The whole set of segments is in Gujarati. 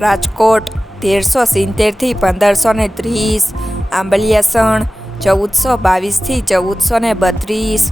રાજકોટ તેરસો સિત્તેરથી પંદરસો ને ત્રીસ આંબલિયાસણ ચૌદસો બાવીસથી ચૌદસો ને બત્રીસ,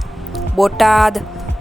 બોટાદ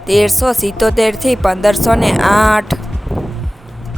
તેરસો સિત્તોતેરથી પંદરસો ને આઠ,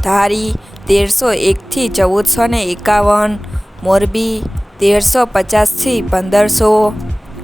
ધારી તેરસો એકથી ચૌદસો ને એકાવન, મોરબી તેરસો પચાસથી પંદરસો,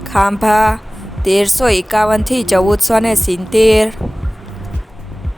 ખાંભા તેરસો એકાવનથી ચૌદસો ને સિત્તેર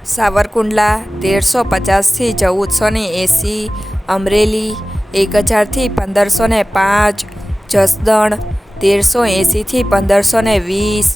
સાવરકુંડલા તેરસો પચાસથી ચૌદસો ને એંસી અમરેલી એક હજારથી પંદરસો ને પાંચ, જસદણ તેરસો એંસીથી પંદરસો ને વીસ,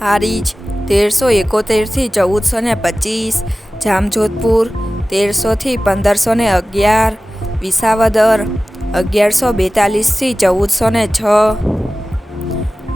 હારીજ તેરસો એકોતેરથી ચૌદસો ને પચીસ, જામજોધપુર તેરસોથી પંદરસો ને અગિયાર, વિસાવદર અગિયારસો બેતાલીસથી ચૌદસો ને છ,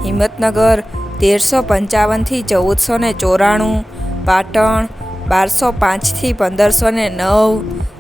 હિંમતનગર તેરસો પંચાવનથી ચૌદસો ને ચોરાણું, પાટણ બારસો પાંચથી પંદરસો ને નવ,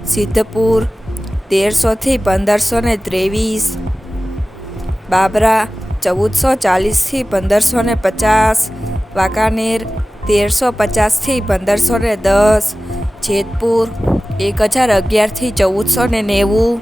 સિદ્ધપુર તેરસોથી પંદરસો ને ત્રેવીસ, બાબરા ચૌદસો ચાલીસથી પંદરસો ને પચાસ, વાંકાનેર તેરસો પચાસથી પંદરસો ને દસ, જેતપુર એક હજાર અગિયારથી ચૌદસો ને નેવું,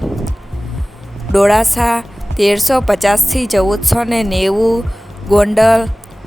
ડોળાસા તેરસો પચાસથી ચૌદસો ને નેવું, ગોંડલ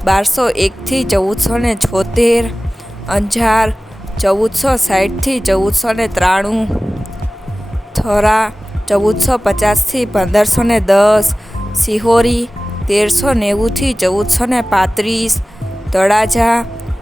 બારસો એકથી ચૌદસો ને છોતેર, અંજાર ચૌદસો સાઠથી ચૌદસો ને ત્રાણું, થરા ચૌદસો પચાસથી પંદરસો ને દસ, સિહોરી તેરસો નેવુંથી ચૌદસો ને પાંત્રીસ, તળાજા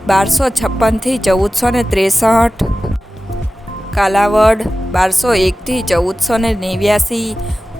બારસો છપ્પનથી ચૌદસો ને ત્રેસઠ, કાલાવડ બારસો એકથી ચૌદસો ને નેવ્યાસી,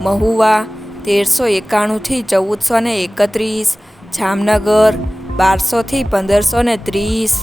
મહુવા તેરસો એકાણુંથી ચૌદસો ને એકત્રીસ જામનગર બારસોથી પંદરસો ને ત્રીસ.